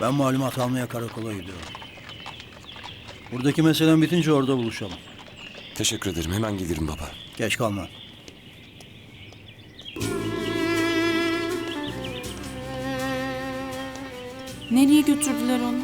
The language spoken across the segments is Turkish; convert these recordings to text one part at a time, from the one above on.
Ben malumat almaya karakola gidiyorum. Buradaki meselen bitince orada buluşalım. Teşekkür ederim. Hemen gelirim baba. Geç kalma. Nereye götürdüler onu?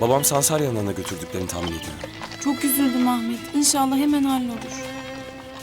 Babam Sansar yanına götürdüklerini tahmin ediyorum. Çok üzüldüm Ahmet. İnşallah hemen hallolur.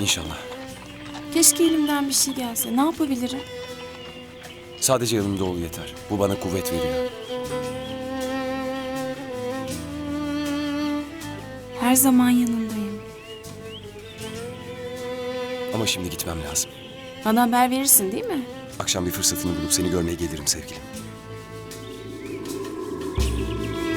İnşallah. Keşke elimden bir şey gelse. Ne yapabilirim? Sadece yanımda ol yeter. Bu bana kuvvet veriyor. Her zaman yanındayım. Ama şimdi gitmem lazım. Bana haber verirsin değil mi? Akşam bir fırsatını bulup seni görmeye gelirim sevgilim.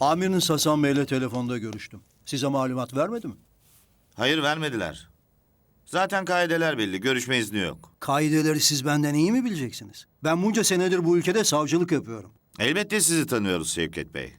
Amiriniz Hasan Bey'le telefonda görüştüm. Size malumat vermedi mi? Hayır vermediler. Zaten kaideler belli. Görüşme izni yok. Kaideleri siz benden iyi mi bileceksiniz? Ben bunca senedir bu ülkede savcılık yapıyorum. Elbette sizi tanıyoruz Şevket Bey.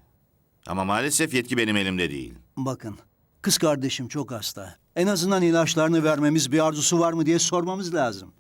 Ama maalesef yetki benim elimde değil. Bakın, kız kardeşim çok hasta. En azından ilaçlarını vermemiz, bir arzusu var mı diye sormamız lazım.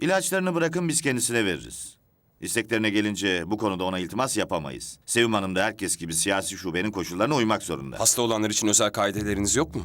İlaçlarını bırakın biz kendisine veririz. İsteklerine gelince bu konuda ona iltimas yapamayız. Sevim Hanım da herkes gibi siyasi şubenin koşullarına uymak zorunda. Hasta olanlar için özel kaideleriniz yok mu?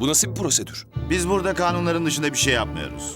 Bu nasıl bir prosedür? Biz burada kanunların dışında bir şey yapmıyoruz.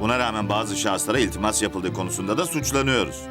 Buna rağmen bazı şahıslara iltimas yapıldığı konusunda da suçlanıyoruz.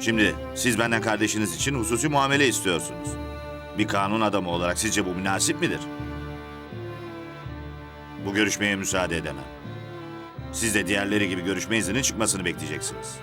Şimdi siz benden kardeşiniz için hususi muamele istiyorsunuz. Bir kanun adamı olarak sizce bu münasip midir? Bu görüşmeye müsaade edemem. Siz de diğerleri gibi görüşme izninin çıkmasını bekleyeceksiniz.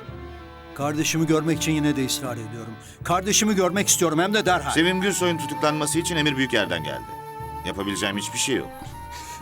Kardeşimi görmek için yine de ısrar ediyorum. Kardeşimi görmek istiyorum hem de derhal. Sevim Gülsoy'un tutuklanması için emir Büyüker'den geldi. Yapabileceğim hiçbir şey yok.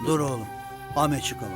Dur oğlum. Ahmet çıkalım.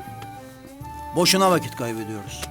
Boşuna vakit kaybediyoruz.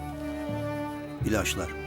İlaçlar.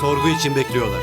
Sorgu için bekliyorlar.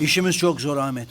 İşimiz çok zor Ahmet.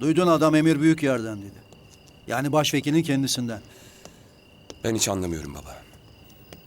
Duydun adam emir büyük yerden dedi. Yani başvekilin kendisinden. Ben hiç anlamıyorum baba.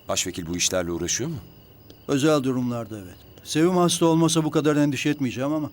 Başvekil bu işlerle uğraşıyor mu? Özel durumlarda evet. Sevim hasta olmasa bu kadar endişe etmeyeceğim ama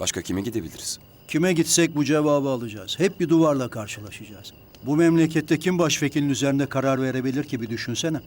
Başka kime gidebiliriz? Kime gitsek bu cevabı alacağız. Hep bir duvarla karşılaşacağız. Bu memlekette kim başvekilin üzerinde karar verebilir ki bir düşünsene.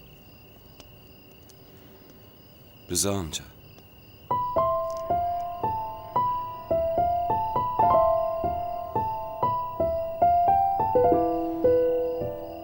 Rıza amca.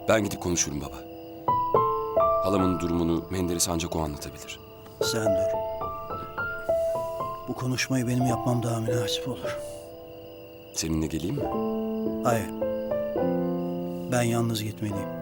Ben gidip konuşurum baba. Halamın durumunu Menderes ancak o anlatabilir. Sen dur. Bu konuşmayı benim yapmam daha münasip olur. Seninle geleyim mi? Hayır. Ben yalnız gitmeliyim.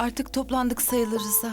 Artık toplandık sayılırız da.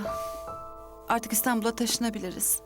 Artık İstanbul'a taşınabiliriz.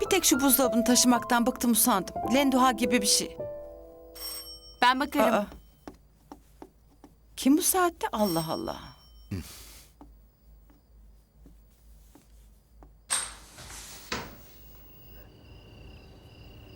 Bir tek şu buzdolabını taşımaktan bıktım usandım. Lenduha gibi bir şey. Ben bakarım. Aa. Kim bu saatte? Allah Allah.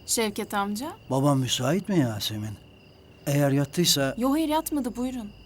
Şevket amca. Babam müsait mi Yasemin? Eğer yattıysa Yo hayır yatmadı buyurun.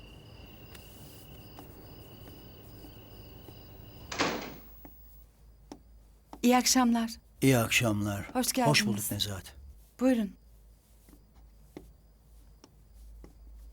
İyi akşamlar. iyi akşamlar. Hoş Hoş geldiniz. bulduk Nezahat. Buyurun.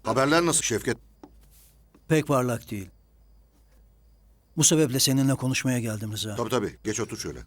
Haberler nasıl Şevket? Pek parlak değil. Bu sebeple seninle konuşmaya geldim Rıza. Tabii tabii. Geç otur şöyle.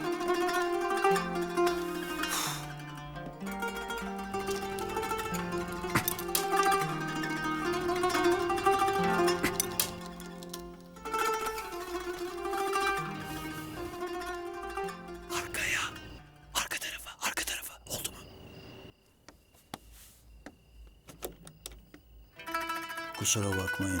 Kusura bakmayın.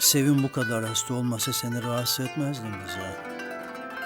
Sevim bu kadar hasta olmasa seni rahatsız etmezdim Rıza.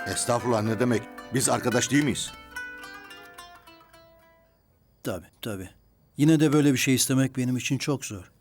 Estağfurullah ne demek? Biz arkadaş değil miyiz? Tabii tabii. Yine de böyle bir şey istemek benim için çok zor.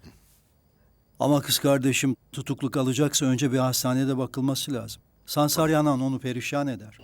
Ama kız kardeşim tutuklu kalacaksa önce bir hastanede bakılması lazım. Sansaryanan onu perişan eder.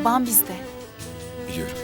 Babam bizde. Biliyorum.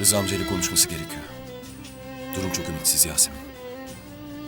Rıza amcayla konuşması gerekiyor. Durum çok ümitsiz Yasemin.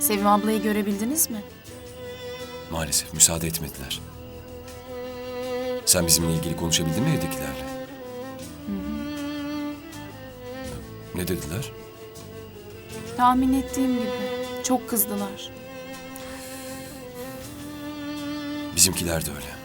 Sevim ablayı görebildiniz mi? Maalesef müsaade etmediler. Sen bizimle ilgili konuşabildin mi evdekilerle? Ne dediler? Tahmin ettiğim gibi. Çok kızdılar. Bizimkiler de öyle.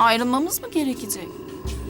Ayrılmamız mı gerekecek?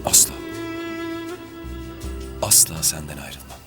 Asla. Asla senden ayrılmam.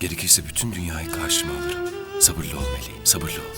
Gerekirse bütün dünyayı karşıma alırım. Sabırlı ol meleğim, sabırlı ol.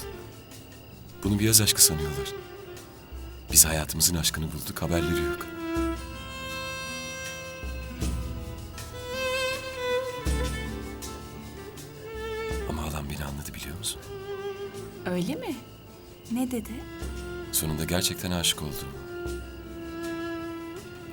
Bunu bir yaz aşkı sanıyorlar. Biz hayatımızın aşkını bulduk, haberleri yok. Ama halam beni anladı biliyor musun? Öyle mi? Ne dedi? Sonunda gerçekten aşık oldum.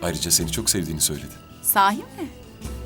Ayrıca seni çok sevdiğini söyledi. Sahi mi?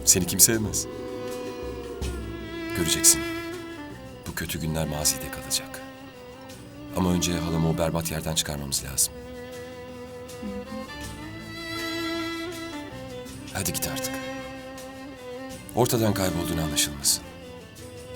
Seni kim sevmez? Göreceksin. Bu kötü günler mazide kalacak. Ama önce halamı o berbat yerden çıkarmamız lazım. Hadi git artık. Ortadan kaybolduğunu anlaşılmasın.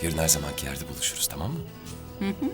Yarın her zamanki yerde buluşuruz tamam mı? Hatırla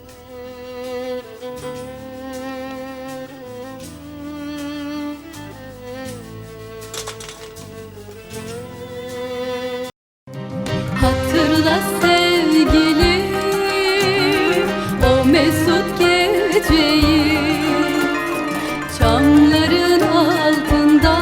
Çamların altında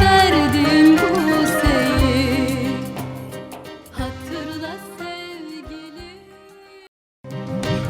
verdim bu seyi Hatırla sevgilim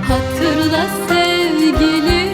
Hatırla sevgilim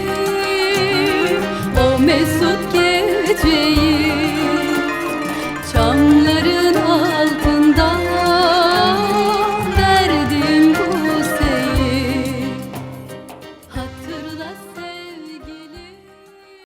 o mesut geceyi